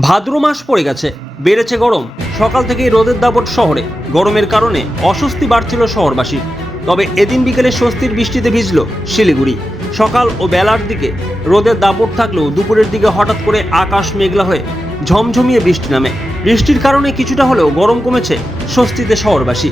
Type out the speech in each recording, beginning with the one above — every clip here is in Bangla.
ভাদ্র মাস পড়ে গেছে, বেড়েছে গরম। সকাল থেকেই রোদের দাপট শহরে। গরমের কারণে অস্বস্তি বাড়ছিল শহরবাসীর তবে এদিন বিকেলে স্বস্তির বৃষ্টিতে ভিজল শিলিগুড়ি। সকাল ও বেলার দিকে রোদের দাপট থাকলেও দুপুরের দিকে হঠাৎ করে আকাশ মেঘলা হয়ে ঝমঝমিয়ে বৃষ্টি নামে। বৃষ্টির কারণে কিছুটা হলেও গরম কমেছে স্বস্তিতে শহরবাসী।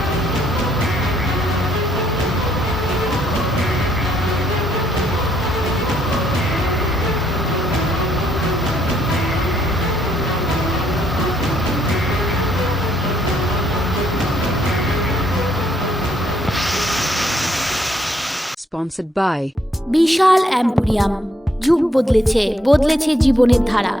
Sponsored by বিশাল অ্যাম্পোরিয়াম। যুগ বদলেছে বদলেছে জীবনের ধারা।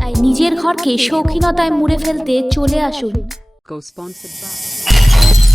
তাই নিজের ঘরকে শৌখিনতায় মুড়ে ফেলতে চলে আসুন। Co-sponsored by